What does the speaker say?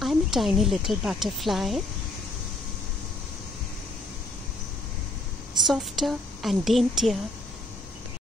I'm a tiny little butterfly. Softer and daintier